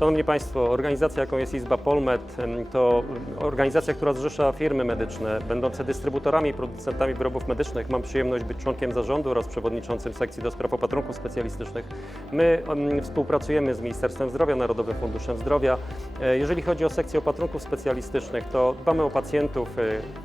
Szanowni Państwo, organizacja jaką jest Izba Polmed to organizacja, która zrzesza firmy medyczne, będące dystrybutorami i producentami wyrobów medycznych. Mam przyjemność być członkiem zarządu oraz przewodniczącym sekcji do spraw opatrunków specjalistycznych. My em, współpracujemy z Ministerstwem Zdrowia, Narodowym Funduszem Zdrowia. E, Jeżeli chodzi o sekcję opatrunków specjalistycznych, to dbamy o pacjentów. e,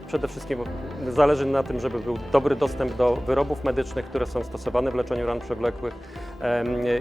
Przede wszystkim zależy na tym, żeby był dobry dostęp do wyrobów medycznych, które są stosowane w leczeniu ran przewlekłych,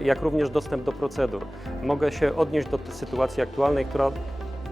jak również dostęp do procedur. Mogę się odnieść tej sytuacji aktualnej, która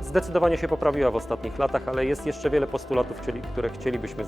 zdecydowanie się poprawiła w ostatnich latach, ale jest jeszcze wiele postulatów, które chcielibyśmy e,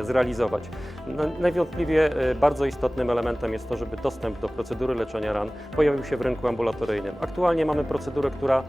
e, zrealizować. No, najwątpliwie e, bardzo istotnym elementem jest to, żeby dostęp do procedury leczenia ran pojawił się w rynku ambulatoryjnym. Aktualnie mamy procedurę, która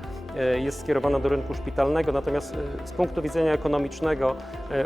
jest skierowana do rynku szpitalnego, natomiast z punktu widzenia ekonomicznego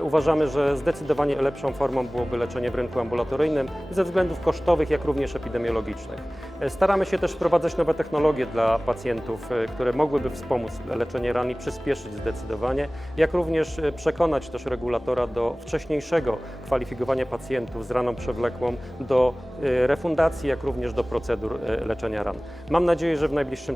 uważamy, że zdecydowanie lepszą formą byłoby leczenie w rynku ambulatoryjnym ze względów kosztowych, jak również epidemiologicznych. Staramy się też wprowadzać nowe technologie dla pacjentów, które mogłyby wspomóc leczenie ran i przyspieszyć zdecydowanie, jak również e, przekonać też regulatora do wcześniejszego kwalifikowania pacjentów z raną przewlekłą do e, refundacji, jak również do procedur e, leczenia ran. Mam nadzieję, że w najbliższym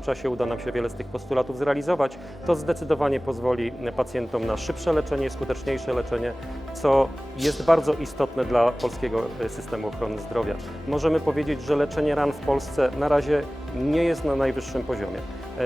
czasie uda nam się wiele z tych postulatów zrealizować. To zdecydowanie pozwoli pacjentom na szybsze leczenie, skuteczniejsze leczenie, co jest bardzo istotne dla polskiego systemu ochrony zdrowia. Możemy powiedzieć, że leczenie ran w Polsce na razie nie jest na najwyższym poziomie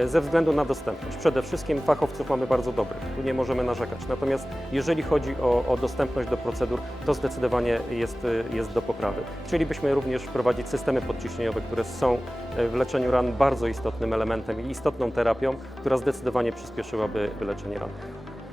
ze względu na dostępność. Przede wszystkim fachowców mamy bardzo dobrych, tu nie możemy narzekać. Natomiast jeżeli chodzi o, o dostępność do procedur, to zdecydowanie jest, e, jest do poprawy. Chcielibyśmy również wprowadzić systemy podciśnieniowe, które są e, w leczeniu ran bardzo istotnym elementem i istotną terapią, która zdecydowanie przyspieszyłaby leczenie ran.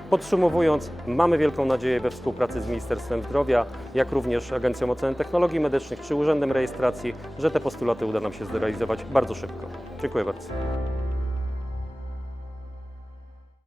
Podsumowując, mamy wielką nadzieję we współpracy z Ministerstwem Zdrowia, jak również Agencją Oceny Technologii Medycznych czy Urzędem Rejestracji, że te postulaty uda nam się zrealizować bardzo szybko. Dziękuję bardzo.